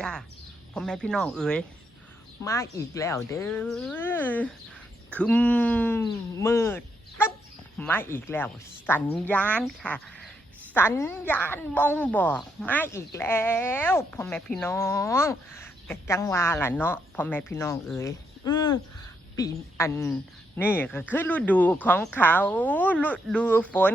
จ้าพ่อแม่พี่น้องเอ๋ยมาอีกแล้วเด้อคึมมืดตึ๊บมาอีกแล้ว สัญญาณค่ะ สัญญาณบ่งบอก มาอีกแล้วพ่อแม่พี่น้องแต่จังวาล่ะเนาะพ่อแม่พี่น้องเอ๋ยอือปีอันนี่ก็คือฤดูของเขาฤดูฝน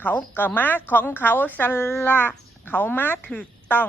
เขาก็มาของเขาสละเขามาถูกต้อง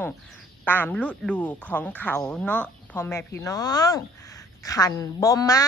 ตามฤดูของเขาเนาะพ่อแม่พี่น้อง ขันบ่มา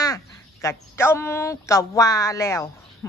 กะจมกะวาแล้ว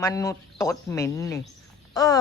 มนุษย์ตดเหม็นนี่ เออ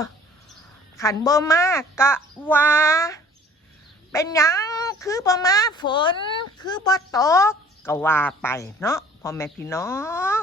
ขันบ่มากะวา เป็นยังคือบ่มาฝน คือบ่ตกก็ว่าไปเนาะพ่อแม่พี่น้อง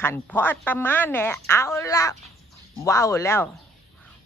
ขันพ่อตะมาแหน่เอาละว้าวแล้ว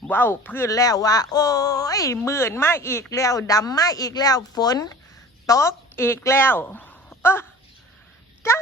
เว้าพื้นแล้วว่า โอ้ยมื่นมาอีกแล้วดำมาอีกแล้ว ฝนตกอีกแล้ว เออจั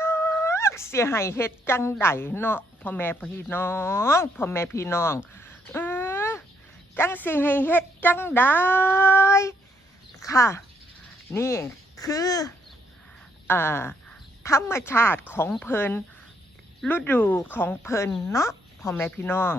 กเสียให้เฮ็ดจังใดเนาะพ่อแม่พี่น้องพ่อแม่พี่น้อง อือจังสิให้เฮ็ดจังใดค่ะ นี่คืออ่าธรรมชาติของเพลินฤดูของเพลินเนาะพ่อแม่พี่น้อง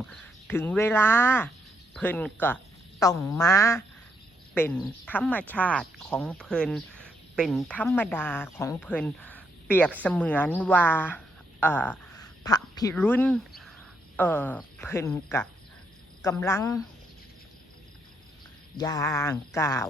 ถึงเวลา เพิ่นก็ต้องมาเป็นธรรมชาติของเพิ่นเป็นธรรมดาของเพิ่นเปรียบเสมือนว่าพระพิรุณเเพิ่นกะกำลังย่างก้าว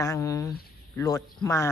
นั่งรถมา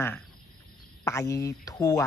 ไปทัว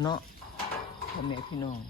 เนาะพ่อแม่พี่น้อง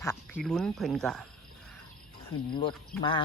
พระพิรุณเพิ่นก็ ขึ้นรถมา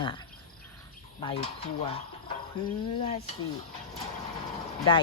ไปทัวร์เพื่อสิได้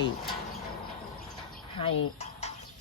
ให้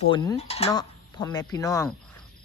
ฝนเนาะพ่อแม่พี่น้อง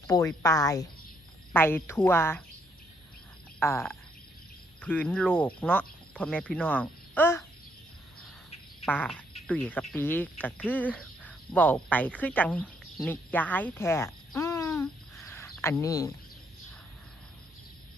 โปรยปลายไปทัวพื้นโลกเนาะพ่อแม่พี่น้อง เออป่าตุยกับปีก็คือบอกไปคือจังนิย้ายแท้อืมอันนี้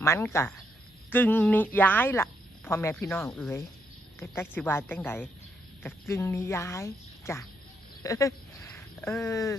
มันก็ กึ่งนิย้ายละพ่อแม่พี่น้องเอ๋ยก็จักสิว่าจังใดก็กึ่งนิย้ายจ้ะเออ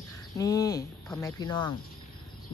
นี่พ่อแม่พี่น้อง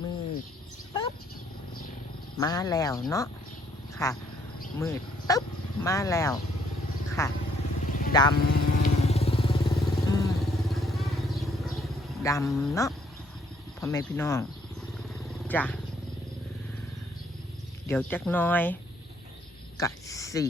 มืดตึ๊บมาแล้วเนาะค่ะ มืดตึ๊บมาแล้วค่ะดำดำเนาะพ่อแม่พี่น้องจ้ะ เดี๋ยวจักน้อยกะสิ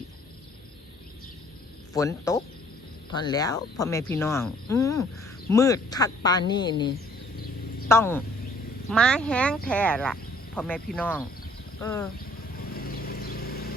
ฝนตกทอนแล้วพ่อแม่พี่น้อง อืมมืดคักปานนี่นี่ ต้องมาแห้งแท้ละพ่อแม่พี่น้อง เออ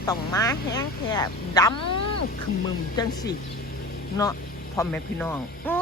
ต้องมาแห้งแท้ดำขมึมจังสิเนาะพ่อแม่พี่น้องออ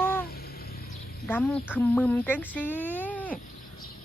ดำขมึมจังสิ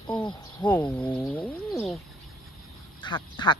โอ้โห คักคัก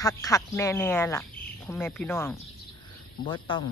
คักคักแน่แน่ล่ะพ่อแม่พี่น้องบ่ต้อง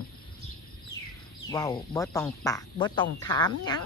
เว้าบ่ต้องปากบ่ต้องถามยัง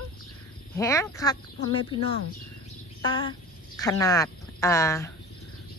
แห้งคักพ่อแม่พี่น้องตาขนาดอ่า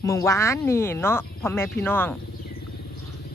มือวานนี่เนาะพ่อแม่พี่น้อง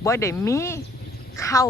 บ่ได้มีเข้า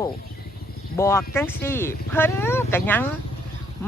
บอกจังสี่ เพิ่นก็ยัง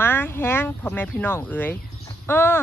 มาแห้งพ่อแม่พี่น้องเอ๋ยเออ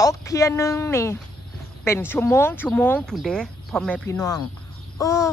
ตกเทียหนึงนี่ เป็นชั่วโมงชั่วโมงผุนเด้พ่อแม่พี่น้อง เออ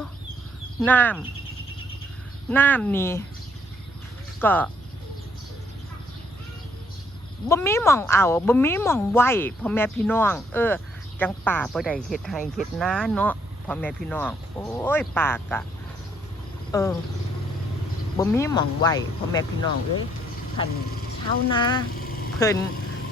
น้ำน้ำนี่ก็บ่มีหม่องเอาบ่มีหม่องไหวพ่อแม่พี่น้อง เออ จังป่าบ่ได้เฮ็ดให้เฮ็ดนาเนาะพ่อแม่พี่น้อง โอ้ยป่ากะ เออบ่มีหม่องไหวพ่อแม่พี่น้องเอ้ยคันชาวนาเพิ่น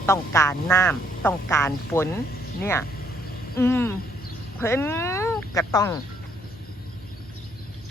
ต้องการน้ำต้องการฝนเนี่ย อืม เพิ่นก็ต้อง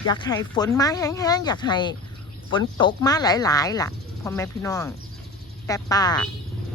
อยากให้ฝนมาแห้งๆอยากให้ฝนตกมาหลายๆล่ะพ่อแม่พี่น้อง แต่ป้า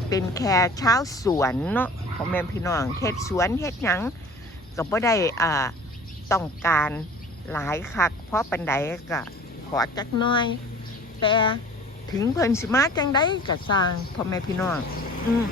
เป็นแค่ชาวสวนเนาะพ่อแม่พี่น้องเฮ็ดสวนเฮ็ดหยังก็บ่ได้อ่าต้องการหลายคัก เพราะปันใดก็ขอจักน้อย แต่ถึงเพิ่นสิมาจังไดก็สร้างพ่อแม่พี่น้อง อืม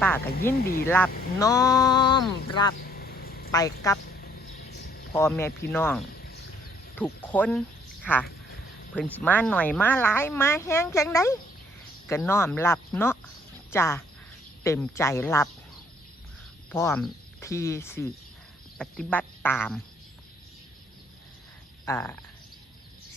ป้าก็ยินดีรับน้อมรับไปกับพ่อแม่พี่น้อง ทุกคนค่ะ เพิ่นมาหน่อยมาหลายมาแห้งจังไดก็น้อมรับเนาะจ้าเต็มใจรับพร้อมที่สิปฏิบัติตาม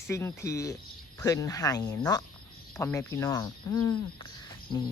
สิ่งที่เพิ่นให้เนาะพ่อแม่พี่น้อง อืมนี่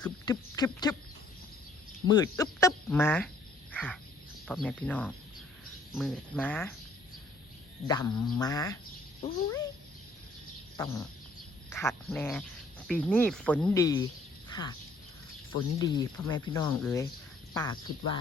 คึบทึบทึบทึบมืดตึ๊บตึ๊บมาค่ะพ่อแม่พี่น้องมืดมาดำมาอุ้ยต้องขัดแน่ ปีนี้ฝนดีค่ะ ฝนดีพ่อแม่พี่น้องเอ๋ยป้าคิดว่า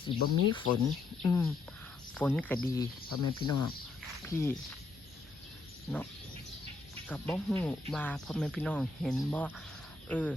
สิบ่มีฝน อืมฝนก็ดีพ่อแม่พี่น้องพี่เนาะกับบ่ฮู้ว่าพ่อแม่พี่น้องเห็นบ่เออ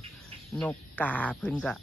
นกกาเพิ่นก็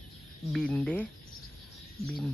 บินเด้บิน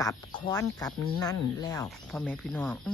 กลับค้อนกลับนั่นแล้วพ่อแม่พี่น้องอื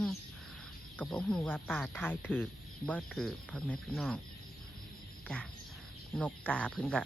ก็บ่ฮู้ว่าป้าทายถือบ่ถือพ่อแม่พี่น้องจ้ะนกกาเพิ่นก็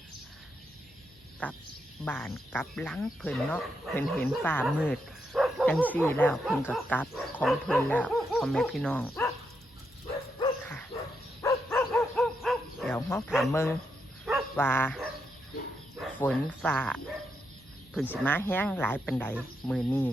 กลับบ้านกลับหลังเพิ่นเนาะเพิ่นเห็นฟ้ามืดจังซี่แล้วเพิ่นก็กลับของเพิ่นแล้วพ่อแม่พี่น้องค่ะเดี๋ยวเฮาถามมึงว่า ฝนฝ่าพื้นสิมาแห้งหลายปันใดมือนี้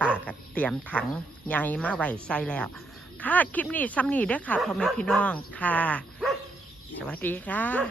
ป่าก็เตรียมถังใหญ่มาไว้ใส่แล้ว ค่ะ คลิปนี้ซ้ำนี้เด้อค่ะพ่อแม่พี่น้องค่ะ สวัสดีค่ะ